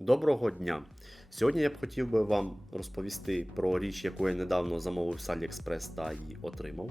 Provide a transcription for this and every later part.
Доброго дня! Сьогодні я б хотів би вам розповісти про річ, яку я недавно замовив з AliExpress та її отримав.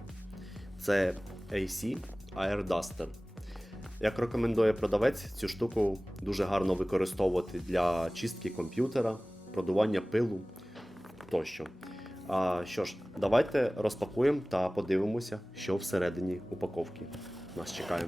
Це AC Air Duster. Як рекомендує продавець, цю штуку дуже гарно використовувати для чистки комп'ютера, продування пилу тощо. А що ж, давайте розпакуємо та подивимося, що всередині упаковки нас чекає.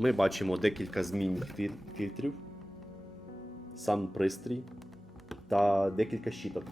Ми бачимо декілька змінних фільтрів, сам пристрій та декілька щіток.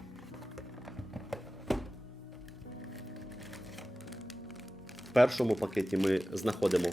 В першому пакеті ми знаходимо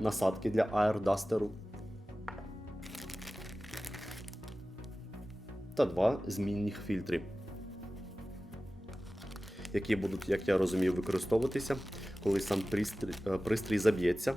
насадки для аердастеру та два змінних фільтри які будуть, як я розумію, використовуватися, коли сам пристрій, е, пристрій заб'ється,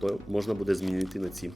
то можна буде змінити на ці.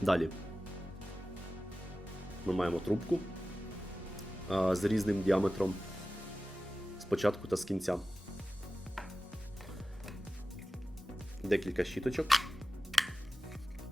Далі ми маємо трубку е, з різним діаметром з початку та з кінця. Декілька щіточок.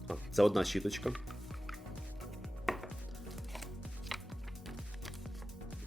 А, це одна щіточка.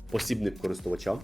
Посібник користувача.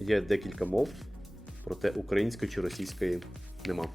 Є декілька мов, проте української чи російської нема.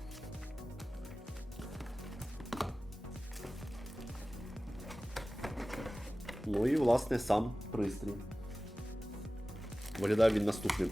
Ну і власне сам пристрій. Виглядає він наступним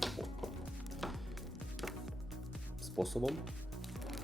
способом.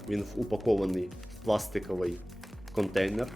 Він упакований в пластиковий контейнер.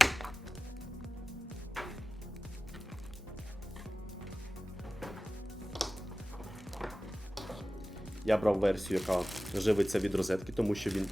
Я брав версію, яка живиться від розетки, тому що він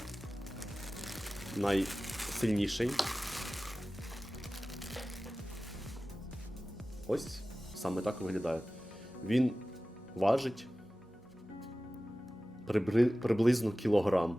найсильніший. Ось саме так виглядає. Він важить прибри- приблизно кілограм.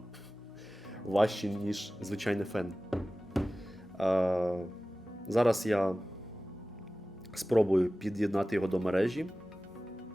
Важчий, ніж звичайний фен. Е, зараз я спробую під'єднати його до мережі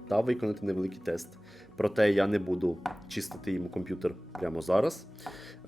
та виконати невеликий тест. Проте я не буду чистити йому комп'ютер прямо зараз,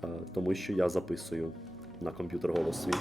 е, тому що я записую на комп'ютер голос свій.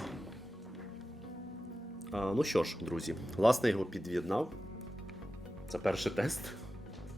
Ну що ж, друзі, власне, його під'єднав. Це перший тест.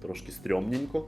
Трошки стрьомненько.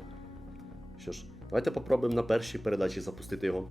Що ж, давайте попробуємо на першій передачі запустити його.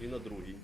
І на другій.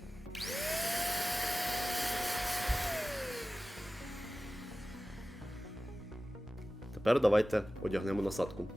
Тепер давайте одягнемо насадку.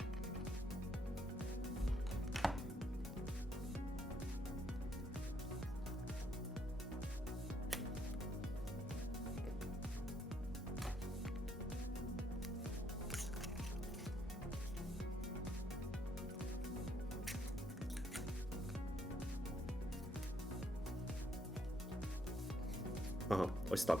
Ага, ось так.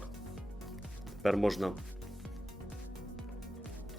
Тепер можна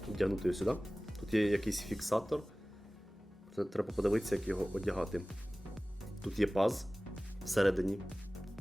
вдягнути його сюди. Тут є якийсь фіксатор. Це треба подивитися, як його одягати. Тут є паз всередині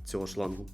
цього шлангу.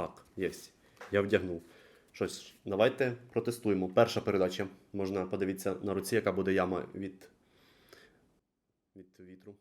Так, є. Я вдягнув. Щось, давайте протестуємо. Перша передача. Можна подивитися на руці, яка буде яма від, від вітру.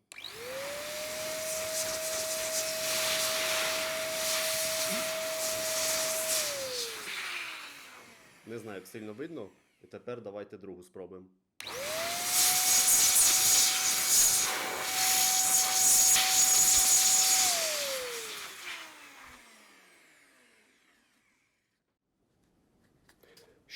як сильно видно. І тепер давайте другу спробуємо.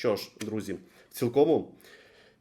Що ж, друзі, в цілкому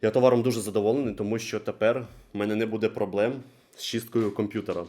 я товаром дуже задоволений, тому що тепер в мене не буде проблем з чисткою комп'ютера.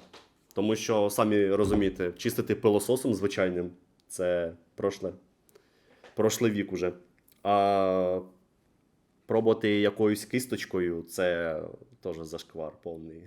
Тому що, самі розумієте, чистити пилососом звичайним це прошле, прошлий вік уже. А пробувати якоюсь кисточкою це теж зашквар повний.